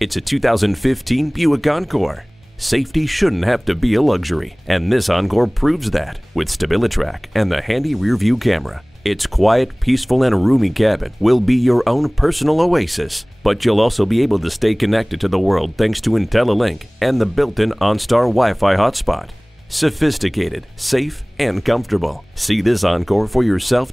It's a 2015 Buick Encore. Safety shouldn't have to be a luxury, and this Encore proves that with StabiliTrak and the handy rear view camera. Its quiet, peaceful, and roomy cabin will be your own personal oasis, but you'll also be able to stay connected to the world thanks to IntelliLink and the built-in OnStar Wi-Fi hotspot. Sophisticated, safe, and comfortable. See this Encore for yourself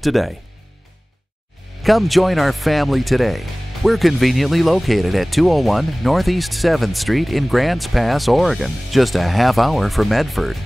today. Come join our family today. We're conveniently located at 201 Northeast 7th Street in Grants Pass, Oregon, just a half hour from Medford.